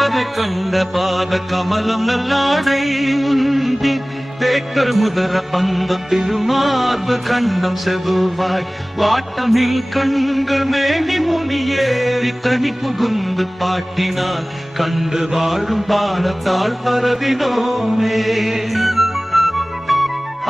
நிற்பதை கண்ட பாத கமலம் நல்லாடை உந்தி தேக்கர் முதர பந்தம் திருமார்பு கண்டம் செதுவாய். வாட்டமில் கண்கள் மேனி முனியேறி தனி புகுந்து பாட்டினால் கண்டு வாழும் பாலத்தால் பரவினோமே.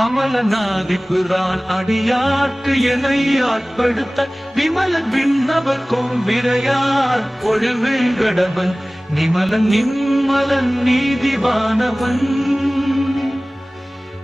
அமலநாதிபுரான் அடியார்க்கு என்னை ஆட்படுத்த விமல விண்ணவர்க்கும் விரையார் பொழுவேங்கடவன் நிமலன் நிம்மலன் நீதிவானவன்.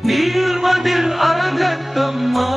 நீர்மதில் அரகத்தம்மா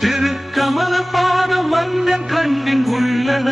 திருக்கமல பாதம் மன்னன் கண்ணின் உள்ளன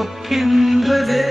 ஒக்கின்றதே.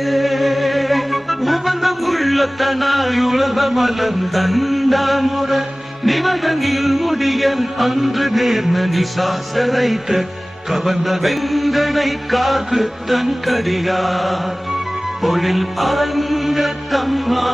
உமந்தம் உள்ளத்தனாய் உலகமலம் தண்டாமுற. நிமகனில் முடியன் அன்று நேர்ந்த நிசாசரைத்த கவர்ந்த வெங்கனை காக்கு தன் கடியார். பொழில் அரங்க தம்மா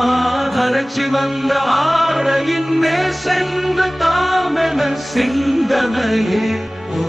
அரைச்சி வந்த ஆடையின் மே சென்று தாமென சிந்தனையே. ஓ.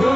ஓ,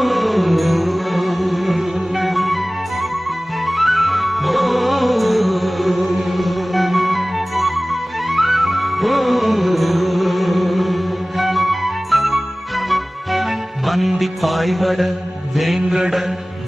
பாய்வட வேங்கட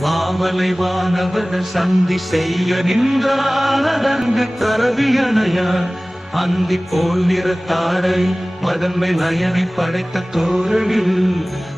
மாமலை வானவர சந்தி செய்ய நின்றானதங்கு கரவியனையார் அந்தி போல் நிற நிறத்தாடை மதன்மை நயனை படைத்த தோரணில்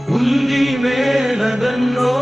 உந்தி மேலதன்றோ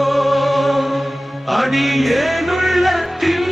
அடியேனுள்ளத்தில்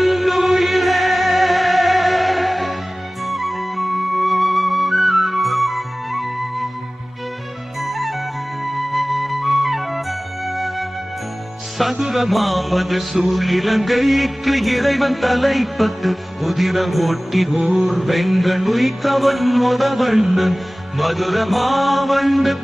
சதுரமாவது சூழிலங்கைக்கு இறைவன் தலைப்பத்து உதிரம் ஓட்டி ஊர் வெங்கன் உய்த்தவன் முதவண்ணன். மதுர மாவண்டு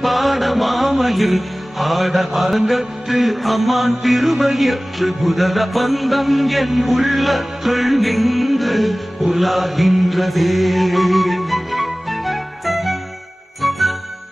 ஆட அரங்கத்து அம்மான் திருமையற்று புதர பந்தம் என் உள்ளத்துள் நின்று உலாகின்றதே.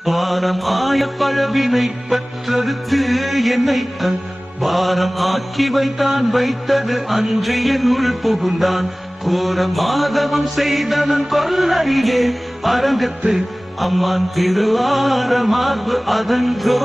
பாரம் ஆய பழவினை பற்றறுத்து என்னை தன் பாரம் ஆக்கி வைத்தான் வைத்தது அன்று என் புகுந்தான். கோர மாதவம் செய்தனன் கொல்லறியே அரங்கத்து அம்மான் திருவார மார்பு அதன்றோ.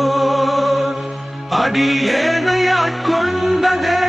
அடியேனை ஆட்கொண்டதே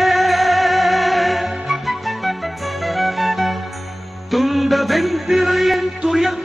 துண்ட வெண்திரையன் துயம்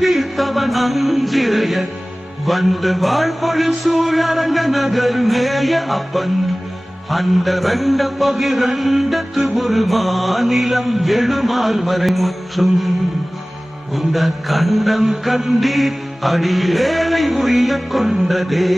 அஞ்சிறைய வந்து வாழ்பொழு சூழரங்க நகர் மேய அப்பன். அந்த ரெண்ட பகிரண்டத்து ஒரு மாநிலம் எழுமால் மறைமுற்றும். உந்த கண்டம் கண்டீர் அடியேலை உரிய கொண்டதே.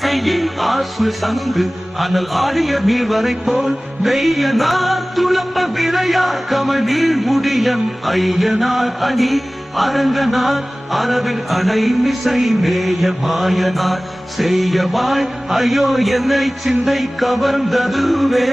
கையில் ஆசு சங்கு அனல் ஆடிய மீவரை போல் வெய்யனார் துளம்ப விரையார் கமநீர் முடியம் ஐயனார் அணி அரங்கனார் அரவில் அணை மிசை மேய மாயனார். செய்யவாய் ஐயோ என்னை சிந்தை கவர்ந்ததுவே.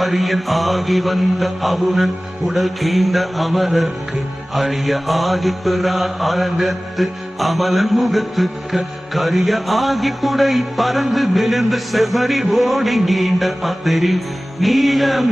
அரியன் ஆகி வந்த அவுணன் உடல் கீண்ட அமரர்க்கு அரிய ஆகி பிறார் அரங்கத்து அமலன் முகத்துக்கு கரிய ஆகி புடை பறந்து விழுந்து செவரி ஓடி நீண்ட அப்பெரி நீலம்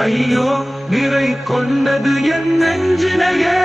ஐயோ நிறை கொண்டது என் நெஞ்சினையே.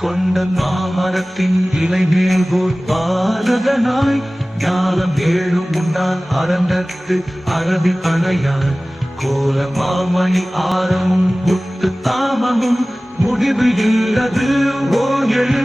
கொண்ட மாமரத்தின் இலை மேல் போல் பாலகனாய் ஞானம் ஏழும் முன்னால் அரண்டத்து அரபி அணையான் கோல மாமணி ஆரமும் முத்து தாமமும் முடிவு இல்லது ஓ எழு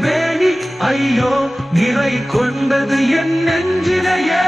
வேணி ஐயோ சிறை கொண்டது என் நெஞ்சினையே.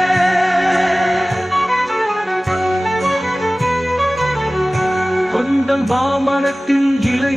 கொண்டல் பாமரத்தின் இலை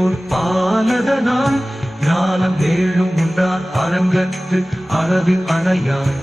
ஓர் பாலதனால் ஞானம் வேழும் உண்டான் அரங்கத்து அளவு அணையான்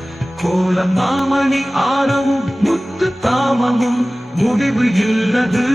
கோலம் மாமணி ஆரமும் முத்து தாமமும் முடிவு இல்லது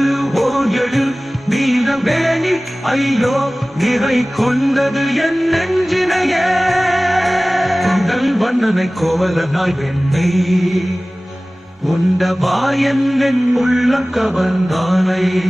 ஓர் எழில் நீலம் வேணி ஐயோ நிறை கொண்டது என் நெஞ்சில் உங்கள் கோவலனாய் வெண்ணை. உண்ட பாயன் என் உள்ளம் கவர்ந்தானை.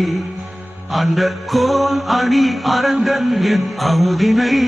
அந்த கோல் அணி அரங்கன் என் அமுதினை.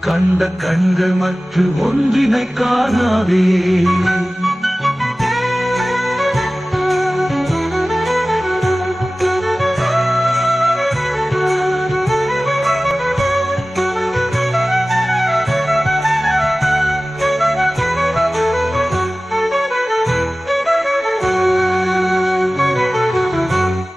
கண்ட கண்கள் மற்ற ஒன்றினை காணாதே.